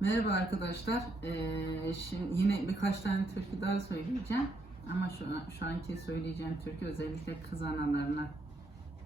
Merhaba arkadaşlar. Ee, şimdi yine birkaç tane türkü daha söyleyeceğim. Ama şu, an- şu anki söyleyeceğim türkü özellikle kız analarına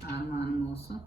armağanım olsun.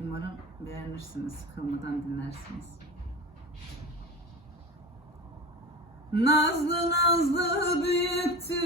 Umarım beğenirsiniz, sıkılmadan dinlersiniz. Nazlı nazlı büyüttüm,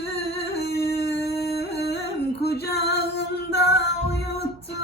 kucağımda uyuttum.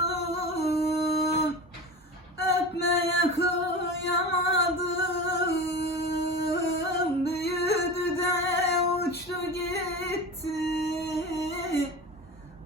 Öpmeye kıyamadım gitti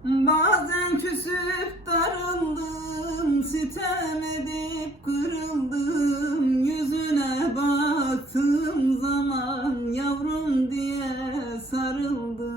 Bazen küsüp darıldım Sitem edip kırıldım. Yüzüne baktığım zaman Yavrum diye sarıldım.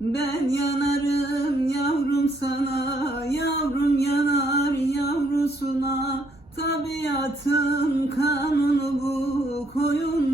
Ben yanarım yavrum sana, yavrum yanar yavrusuna. Tabiatın kanunu bu, koyun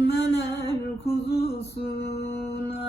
kuzusuna.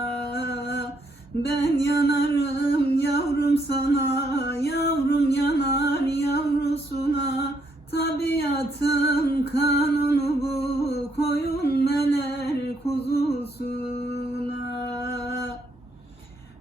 Ben yanarım yavrum sana, yavrum yanar yavrusuna. Tabiatın kanunu bu, koyun meler kuzusuna.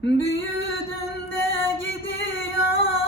Büyüdün de gidiyorsun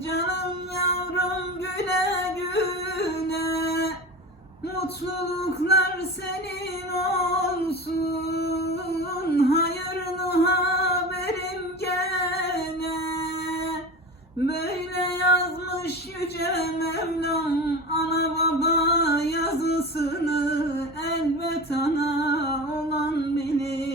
Canım yavrum güle güle Mutluluklar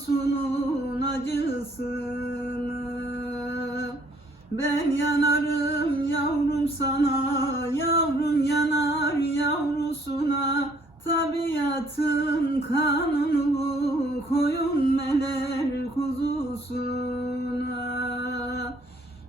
Kuzusunun acısını. Ben yanarım yavrum sana Yavrum yanar yavrusuna. Tabiatın kanunu Koyun meler kuzusuna.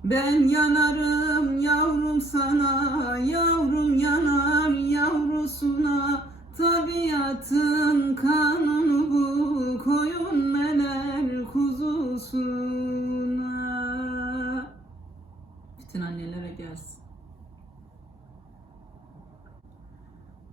Ben yanarım yavrum sana, yavrum yanar yavrusuna. Tabiatın kanunu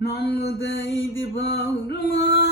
Namlu değdi bağrıma,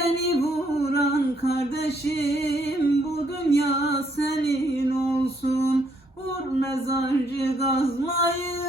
Beni vuran kardeşim, bu dünya senin olsun. Vur mezarcı gazmayı,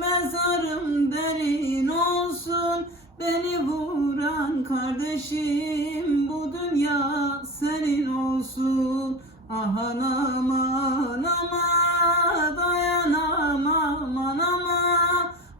mezarım derin olsun. Beni vuran kardeşim, bu dünya senin olsun. Ah anam anama, dayanamam anama.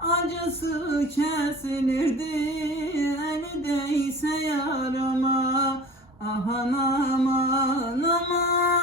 Acısı kesilirdi, eli değse yarama. Ah anam anama,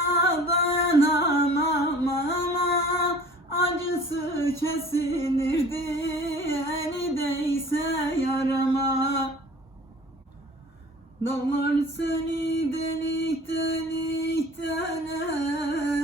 dayanamam anama. Acısı kesilirdi, eli değse yarama. Dağlar seni delik delik delerim,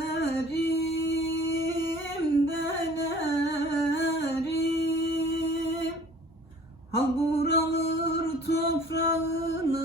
Hal buralar toprağını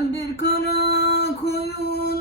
Sen bir kara koyun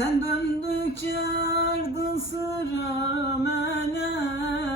Sen döndükçe ardın sıram elerim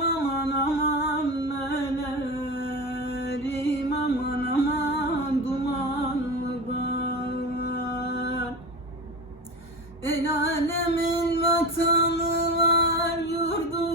aman aman elerim aman aman dumanlı bağlar El alemin vatanı var yurdu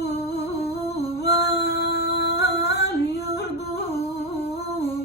var yurdu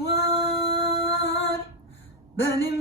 var. Benim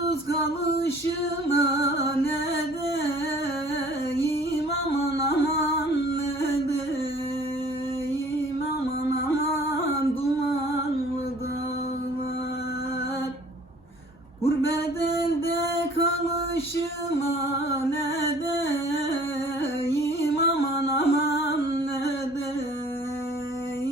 Yalnız kalışıma